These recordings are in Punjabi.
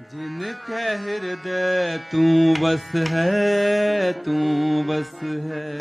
ਜਿਨ ਕੈ ਹਿਰਦੈ ਤੂੰ ਵਸ ਹੈ, ਤੂੰ ਵਸ ਹੈ।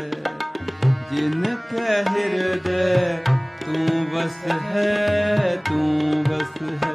ਜਿਨ ਕੈ ਹਿਰਦੈ ਤੂੰ ਵਸ ਹੈ, ਤੂੰ ਵਸ ਹੈ।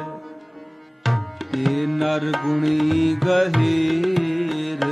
ਤੇ ਨਰ ਗੁਣੀ ਗਹੀਰ,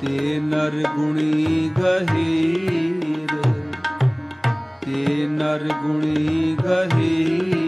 ਤੇ ਨਰ ਗੁਣੀ ਗਹੀਰ, ਤੇ ਨਰ ਗੁਣੀ ਗਹੀਰ।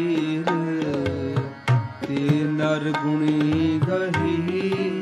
ਨਰ ਗੁਣੀ ਗਹੀਰ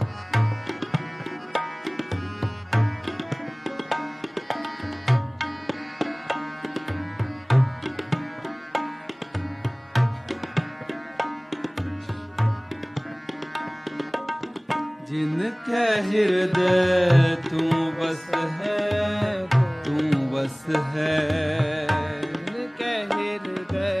ਜਿਨ ਕੈ ਹਿਰਦੈ ਤੂੰ ਬਸ ਹੈ ਤੂੰ ਬਸ ਹੈ। ਜਿਨ ਕੈ ਹਿਰਦੈ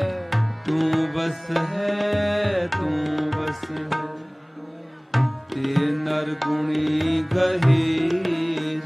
ਤੂੰ ਬਸ ਹੈ ਤੂੰ ਬਸ ਹੈ। ਤੇ ਨਰ ਗੁਣੀ ਗਹੀਰ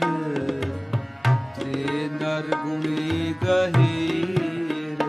ਤੇ ਨਰ ਗੁਣੀ ਗਹੀਰ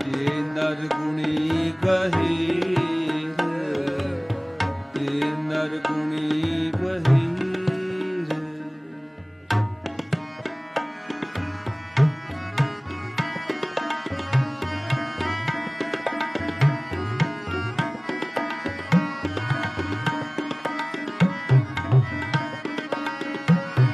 ਤੇ ਨਰ ਗੁਣੀ ਗਹੀਰ।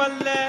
ਪੱਲੇ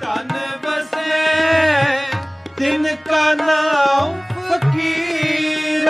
ਧਨ ਵਸੇ ਤਿਨ ਕਾ ਨਾਮ ਫਕੀਰ।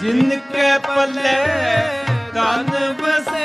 ਜਿਨ ਕੈ ਪੱਲੇ ਧਨ ਵਸੇ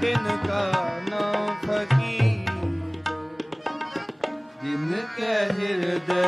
ਤਿਨ ਕਾ ਨਾਮ ਫਕੀਰ ਜਿਨ ਕੈ ਹਿਰਦੈ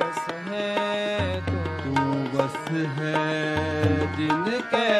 ਵਸ ਹੈ ਤੂੰ ਤੂੰ ਵਸ ਹੈ ਜਿਨ ਕੈ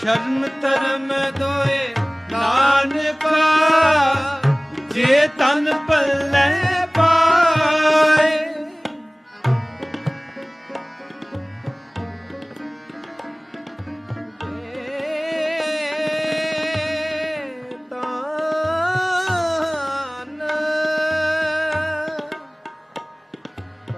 ਸ਼ਰਮ ਧਰਮ ਦੋਏ ਨਾਨਕਾ ਜੇ ਤਨ ਪੱਲੇ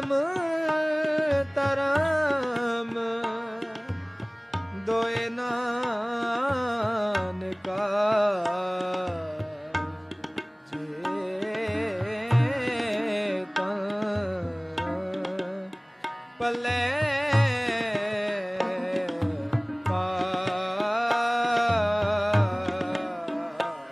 ਸ਼ਰਮ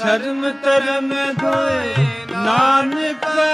ਸ਼ਰਮ ਧਰਮ ਦੋਏ ਨਾਨਕਾ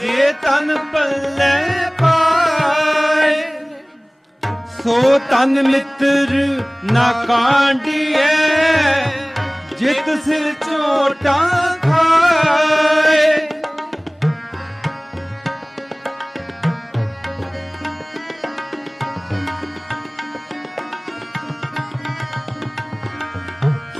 ਜੇ ਤਨ ਪੱਲੇ ਪਾਏ। ਸੋ ਤਨ ਮਿੱਤਰ ਨਾ ਕਾਂਡੀਏ ਜਿਤ ਸਿਰ ਚੋਟਾਂ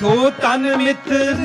ਸੋ ਤਨ ਮਿੱਤਰ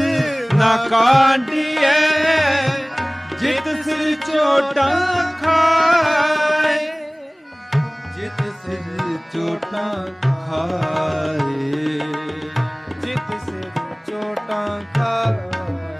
ਨਾ ਕਾਂਡੀਐ ਜਿਤ ਸਿਰ ਚੋਟਾਂ ਖਾਏ। ਜਿਤ ਸਿਰ ਚੋਟਾਂ ਖਾਏ। ਜਿਤ ਸਿਰ ਚੋਟਾਂ ਖਾਏ।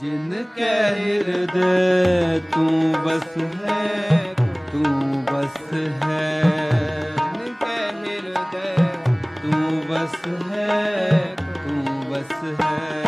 ਜਿਨ ਕੈ ਹਿਰਦੈ ਤੂੰ ਬਸ ਹੈ, ਤੂੰ ਬਸ ਹੈ। ਤੂੰ ਬਸ ਹੈ ਤੂੰ ਬਸ ਹੈ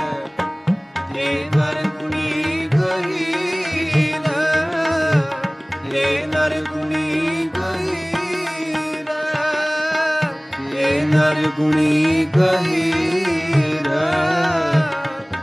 ਏ ਨਰ ਗੁਣੀ ਗਹੀਰ ਏ ਨਰ ਗੁਣੀ ਗਹੀਰ ਏ ਨਰ ਗੁਣੀ ਗਹੀਰ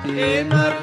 ਏ ਨਰ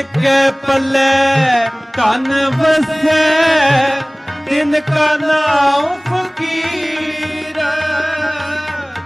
ਜਿਨ ਕੈ ਪੱਲੇ ਧਨ ਵਸੈ, ਤਿਨ ਕਾ ਨਾਮ ਫਕੀਰ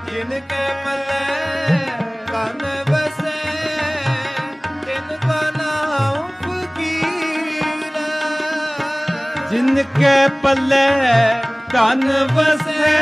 ਜਿਨ ਕੈ ਪੱਲੇ ਕਨ ਵਸੈ, ਤਿਨ ਕਾ ਨਾਮ ਫਕੀਰ ਜਿਨ ਕੈ ਪੱਲੇ ਧਨ ਵਸੈ,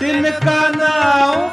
ਤਿਨ ਕਾ ਨਾਮ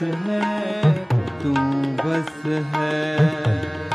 ਬਸ ਹੈ ਤੂੰ ਬਸ ਹੈ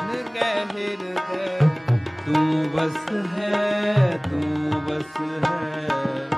ਨਿਗਹਿ ਹਿਰਦੈ ਤੂੰ ਬਸ ਹੈ ਤੂੰ ਬਸ ਹੈ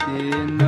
ਤੇਨ